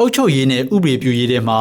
အုပ်ချုပ်ရေးနဲ့ဥပဒေပြုရေးထဲမှာ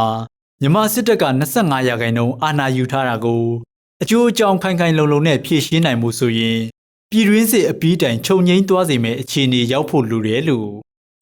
မြန်မာစစ်တပ်က25ရာခိုင်နှုန်းအာဏာယူထားတာကိုအကျိုးအကြောင်းခိုင်ခိုင်လုံလုံနဲ့ဖြည့်ရှင်းနိုင်မှုဆိုရင်ပြည်တွင်းစစ်အပီးတိုင်ခြုံငိမ့်သွားစေမယ့်အခြေအနေရောက်ဖို့လိုတယ်လို့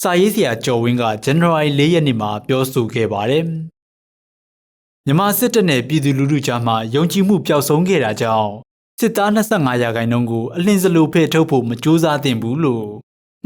စာရေးဆရာကျော်ဝင်းကဇန်နဝါရီ၄ရက်နေ့မှာပြောဆိုခဲ့ပါတယ်။မြန်မာစစ်တပ်နဲ့ပြည်သူလူထုကြားမှာယုံကြည်မှုပျောက်ဆုံးခဲ့တာကြောင့်စစ်သား25ရာခိုင်နှုန်းကိုအလင်းစလိုဖဲ့ထုတ်ဖို့မကြိုးစားသင့်ဘူးလို့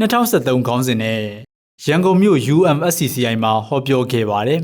2023ခေါင်းစဉ်နဲ့ ရန်ကုန်မြို့ UMSCCI မှာဟောပြောခဲ့ပါတယ်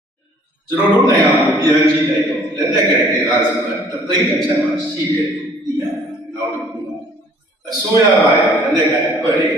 ။ကျွန်တော်တို့နိုင်ငံကိုပြန်ကြည့်လိုက်တော့လက်နက်ကင်ဒေသဆိုတာတသိန်းတစ်ချက်မှရှိတယ်လို့သိရတယ်။နောက်တစ်ခုကအစိုးရကလည်းလက်နက်ကင်အဖွဲ့တွေက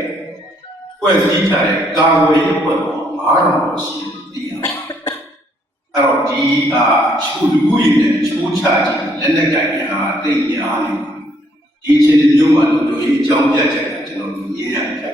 ဖွဲ့စည်းထားတဲ့ကာဝေးအဖွဲ့ပေါ်9000ရှိတယ်လို့သိရတယ်။အဲ့တော့ဒီဟာချိုးလူကြီးနဲ့ချိုးချခြင်းလက်နက်ကင်တွေဟာတိတ်များနေတယ်။ဒီအချိန်ဒီမျိုးမှာတို့ဒီအကြောင်းပြချက်ကကျွန်တော်တို့ရင်းရပြတ်ပါ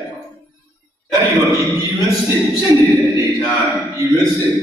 အဲ့ဒီတော့ဒီပြည်ရင်းစစ်ဖြစ်နေတဲ့အနေအထားပြည်ရင်းစစ်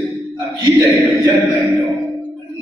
အပြည့်တိုင်မရက်နိုင်တော့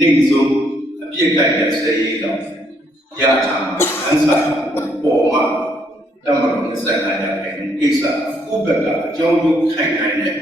နေဆုံးအပြည့်ကရစေရေးတော့ရတာအန်းစာပေါ်မှာတမန်တော်စက်နိုင်တဲ့ကိစ္စဥပက္ခအကြောင်းကျခိုင်ခိုင်နဲ့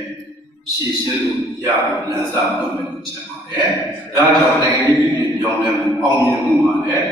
ရှေ့ရှင်းလို့ရဖို့လမ်းစာလုပ်မယ်လို့ချက်ပါတယ်။ဒါကြောင့်နိုင်ငံရေးပြည်ပြောင်းလဲမှုအောင်မြင်မှုမှာလည်း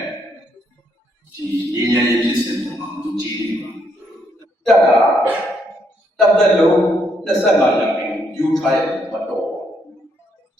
ဒီရင်းရင်းဖြစ်စဉ်ပေါ်မှာလူကြီးတွေပါတက်က တပ်သက်လုံး25ရာခိုင်နှုန်းယူထားရမတော်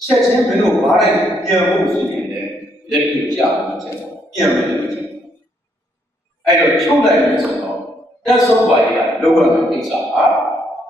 ချက်ချင်းမင်းတို့ဘာတဲ့ပြန်ဖို့ရှိနေတယ်လက်တွေ့ကြမှာချက်ပြန်မယ်လို့ချက်အဲ့တော့ချုပ်လိုက်ပြီဆိုတော့တက်ဆုံးပါရလောကမှာကိစ္စပါ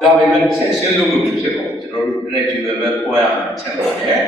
ဒါပေမဲ့ချက်ချင်းလုပ်လို့ဖြစ်တော့ကျွန်တော်တို့ graduate ပဲပေါ်ရမှာချက်ပါတယ်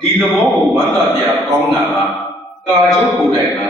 ဒီသဘောကိုဝမ်းသာပြကောင်းတာကကာချုပ်ကိုယ်တိုင်က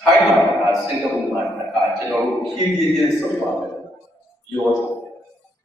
ထိုင်းမှာစင်ကာပူမှာတခါကျွန်တော်တို့ဖြည်းဖြည်းချင်းဆုတ်သွားတယ်ပြောတယ်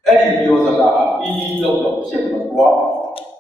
အဲ့ဒီပြောစကားအပြီးပြီးတော့တော့ဖြစ်မသွား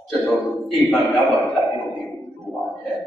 ကျွန်တော်တို့အိမ်မှာရောက်တော့တက်ပြီးတော့ပြောပါတယ်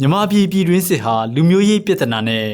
မြန်မာပြည်ပြည်တွင်းစစ်ဟာလူမျိုးရေးပြဿနာနဲ့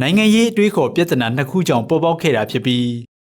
နိုင်ငံရေးအတွေးခေါ်ပြဿနာနှစ်ခုကြောင့်ပေါ်ပေါက်ခဲ့တာဖြစ်ပြီး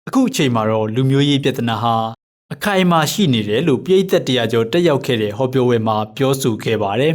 အခုအချိန်မှာတော့လူမျိုးရေးပြဿနာဟာအခိုင်အမာရှိနေတယ်လို့ပြည်သက်တရားကျော်တက်ရောက်ခဲ့တဲ့ဟောပြောပွဲမှာပြောဆိုခဲ့ပါတယ်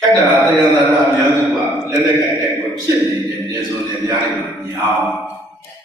ခက်တာတရားသာအများစုကလက်လက်ကန်တဲ့ကိုဖြစ်နေတဲ့နေစုံတွေများနေမှာများအောင်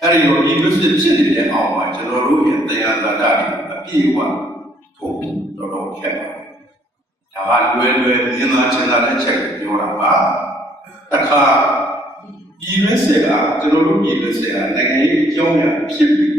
အဲ့ဒီလိုဒီလိုဖြစ်ဖြစ်နေတဲ့အောင်မှာကျွန်တော်တို့ရဲ့တရားသာတာတွေအပြည့်အဝဖို့တော်တော်ခက်ပါတယ်ဒါကလွယ်လွယ်မြင်သာချင်သာတဲ့ချက်ကိုပြောတာပါတခါဒီရစ်စစ်ကကျွန်တော်တို့ပြည်ရစ်စစ်ကနိုင်ငံရေးအကြောင်းအရာဖြစ်ပြီး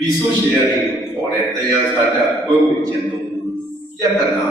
resource sharing ကိုခေါ်တဲ့တရားသာတာပွဲဝင်ခြင်းတို့ပြဿနာ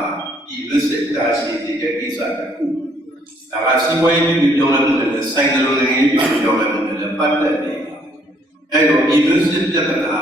ဒီရစ်စစ်တာရှိတဲ့ကိစ္စတစ်ခု ဒါကစီးပွားရေးပြည်ပြောင်းလဲမှုနဲ့ဆိုင်တယ်လို့နိုင်ငံရေးပြည်ပြောင်းလဲမှုနဲ့ပတ်သက်နေတယ်အဲ့တော့ဒီရစ်စစ်ပြဿနာ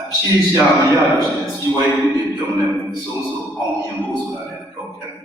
အဖြေရှာမရလို့ရှိရင်စီးပွားရေးပြည်ပြောင်းလဲမှုစိုးစိုးအောင်မြင်ဖို့ဆိုတာလည်းတော့ခက်တယ်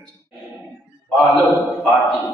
ဘာလို့ဘာဖြစ်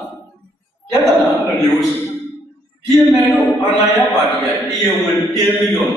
ပြဿနာတစ်မျိုးရှိပြည်မယ်လို့အာဏာရပါတီကတရားဝင်တင်းပြီးတော့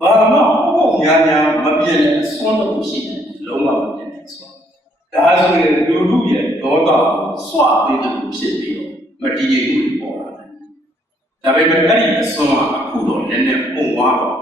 ဘာမှဟုတ်များများမပြည့်တဲ့အစွမ်းတော့ရှိတယ်လုံးဝမပြည့်တဲ့အစွမ်း ဒါဆိုရင်လူလူရဲ့ဒေါသကိုစွပေးတယ်ဖြစ်ပြီးတော့မတည်ငြိမ်မှုပေါ်လာတယ်ဒါပေမဲ့အဲ့ဒီအစွမ်းကအခုတော့နည်းနည်းပုံသွားတော့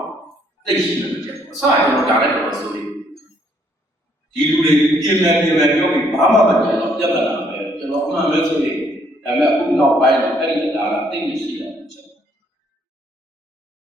သိရှိနေတယ်အစကျွန်တော်ဒါလည်းတော့ဆိုလို့ဒီလူတွေပြင်မယ်ပြင်မယ်ပြောပြီးဘာမှမကြံတော့ပြဿနာပဲကျွန်တော်အမှန်ပဲဆိုရင်ဒါပေမဲ့အခုနောက်ပိုင်းတော့အဲ့ဒီအလားကသိမရှိတော့ဘူး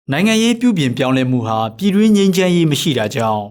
။နိုင်ငံရေးပြုပြင်ပြောင်းလဲမှုဟာပြည်တွင်းငြိမ်းချမ်းရေးမရှိတာကြောင့်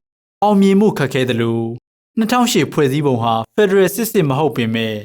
အောင်မြင်မှုခက်ခဲသလို 2008ဖွဲ့စည်းပုံဟာ Federal System မဟုတ်ပင်မဲ့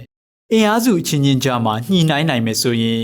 အင်အားစုအချင်းချင်းကြားမှာညှိနှိုင်းနိုင်မယ်ဆိုရင်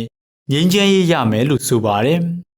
ငြိမ်းချမ်းရေးရမယ်လို့ဆိုပါတယ်။